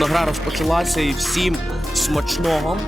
Наступна гра розпочалася і всім смачного.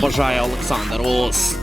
Бажає Олександр Ос.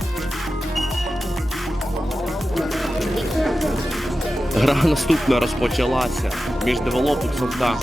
Гра наступна розпочалася між девелопексом та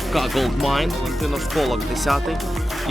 ФК Goldmine. Валентина Сколок 10-й,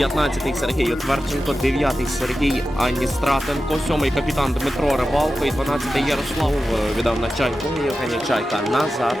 15-й Сергій Отверченко, 9-й Сергій Аністратенко, 7-й капітан Дмитро Рибалко і 12-й Ярослав е, віддав на чайку. Євгеній Чайка назад.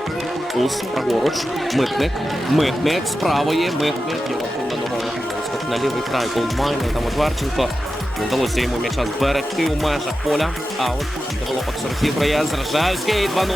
Ус праворуч. Митник. Митник з правої. Митник. На ногою. Скок на лівий край Goldmine. І там Отверченко. Не вдалося йому м'яча зберегти у межах поля. Аут. Девелопекс розіграє. Зражевський 2-0.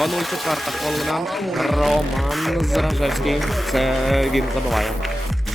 2-0 четверта хвилина. Роман Зражевський. Це він забиває.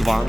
2-0.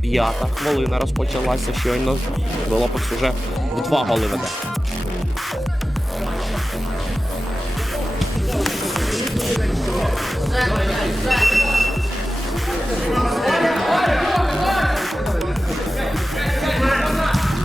П'ята хвилина розпочалася щойно. Велопекс уже в два голи веде.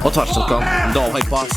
Отварченко. Довгий пас.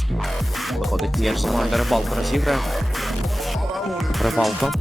Виходить команди Рибалко розіграє. Рибалко.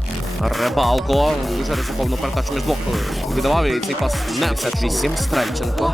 Рибалко. Дуже ризиковну передачу між двох віддавав і цей пас не 58. Стрельченко.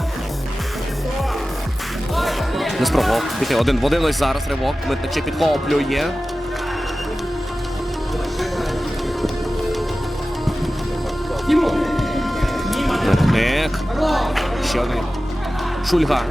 Не спробував піти один в один. Ось зараз ривок. Митник ще підхоплює. Митник. Ще один. Шульга.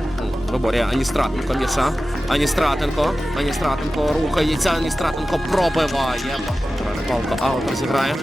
Виборює Аністратенко м'яша. Аністратенко. Аністратенко рухається. Аністратенко пробиває. Рибалко аут розіграє.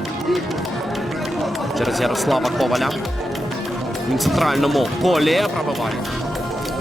Через Ярослава Коваля. В центральному колі пробиває.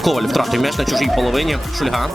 Коваль втратив м'яч на чужій половині. Шульга.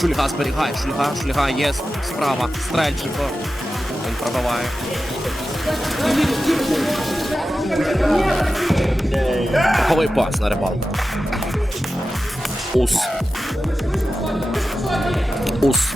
Шульга зберігає. Шульга. Шульга є справа. Стрельченко. Він пробиває. Верховий пас на рибалку. Ус. Ус.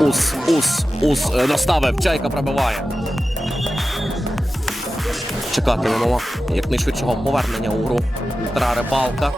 Ус. Ус. Ус. Е, Наставив. Чайка пробиває. Чекатимемо якнайшвидшого повернення у гру Дмитра Рибалка.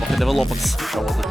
Поки девелопекс проводить.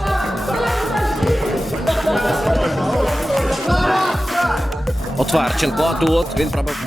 Отверченко тут. Він пробив.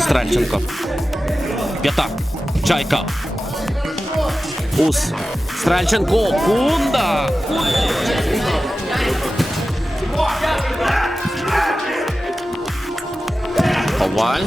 Стрельченко. П'ята. Чайка. Ус. Стрельченко. Кунда. Коваль.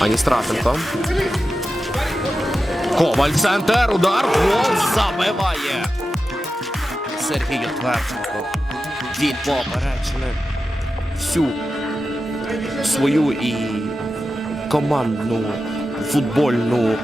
Аністратенко. Коваль центр. Удар. Гол забиває. Сергій Отверченко. Від поперечини. Всю свою і командну футбольну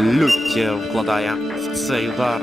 лють вкладає в цей удар.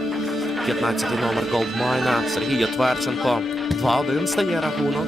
15-й номер Голдмайна Сергій Отверченко. 2-1 стає рахунок.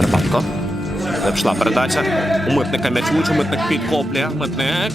Рибалко. Не пішла передача. У митника м'яч влучив, митник підхоплює. Митник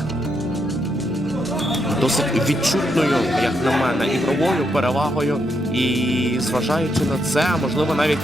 досить відчутною, як на мене, ігровою перевагою. І зважаючи на це, можливо, навіть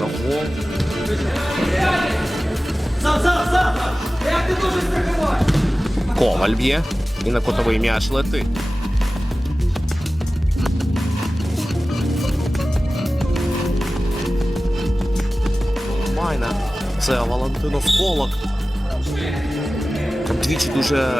на гол. Коваль б'є і на котовий м'яч летить. Майна. Це Валентино Сколок. Двічі дуже е,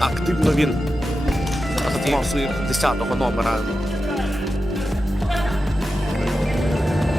активно він атакував своїх 10-го номера.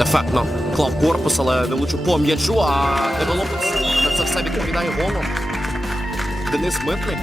Ефектно клав корпус, але не влучив по м'ячу, а девелопець на це все відповідає голом. Денис Митник.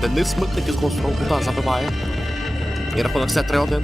Денис Митник із гострого кута забиває. І рахунок все 3-1.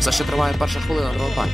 Це ще триває перша хвилина другого тайму.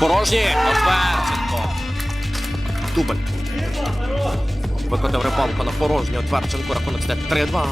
Порожні. Отверченко. Дубль. Викотив рибалку на порожню. Тверченко рахунок стає 3-2.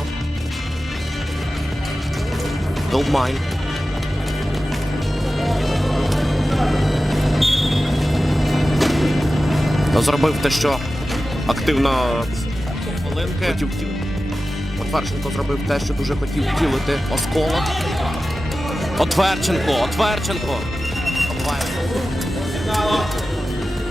Голдмайн. Зробив те, що активно хвилинки. Хотів Отверченко зробив те, що дуже хотів втілити осколок. Отверченко, Отверченко.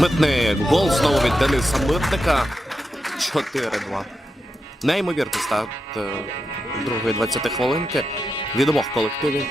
Митник. Гол знову від Дениса Митника. 4-2. Неймовірний старт е, другої 20 хвилинки від обох колективів.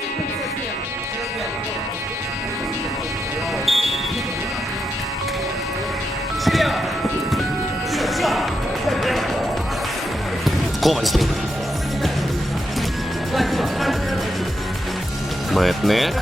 Ковальський. Митник.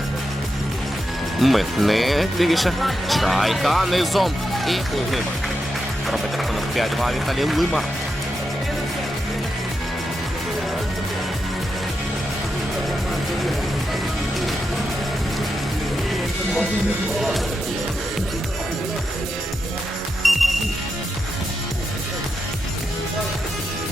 Митник, дивіше. Чайка низом. І Лима. Робить рахунок 5-2 Віталій Лима.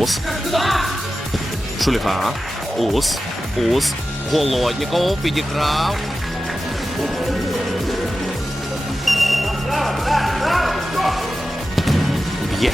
Ус. Шульга. Ус. Ус. Голодніков підіграв. Є.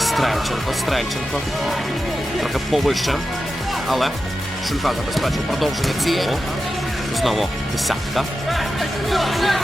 Стрельченко, Стрельченко. Трохи повище. Але Шульга забезпечив продовження цієї. Знову десятка.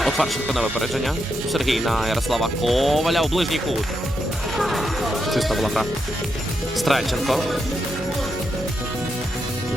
Отварченко на випередження. Сергій на Ярослава Коваля у ближній кут. Чиста була гра. Стрельченко.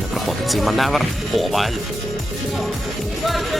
Не проходить цей маневр. Коваль.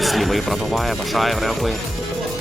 З лівої пробиває, Башаєв реагує.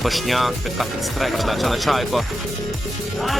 Пишняк, підкатить стрек, передача на чайко.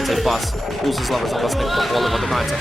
Цей пас. Узислави запасник поголив 11.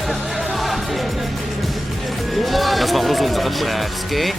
Назвав Розун Зражевський.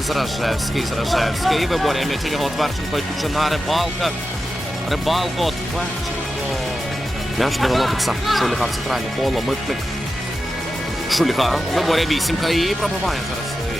Зражевський, Зражевський. Виборює м'яч у нього Тверченко і тут же на рибалка. Рибалко, Тверченко. М'яч не волопиться. Шульга в центральне поло, митник. Шульга виборює вісімка і пробиває зараз е.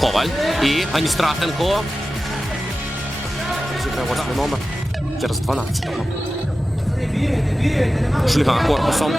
Коваль і Аністратенко. Зіграє восьмий номер через 12-го. Шульга корпусом.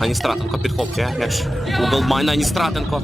Аністратенко підхоплює м'яч у Голдмайна Аністратенко.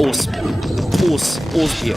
Ус. Ус. Ус б'є.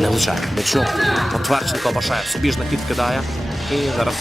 Не влучає. Нічого. Отверченко башає. Собі ж на кидає. І зараз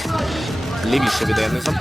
лівіше віддає низом.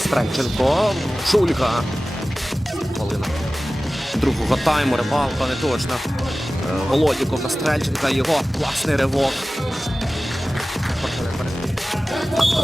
Стрельченко. Шульга. Хвилина. Другого тайму рибалка не точно. Е, Володіков на Стрельченка. Його класний ривок.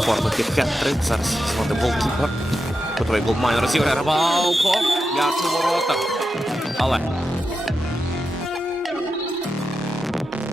Оформити хет-трик. Зараз звати голкіпер. Котрий голдмайн розіграє рибалко. М'яч у воротах. Але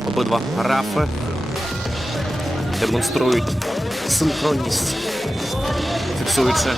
обидва графи демонструють синхронність, фіксуючи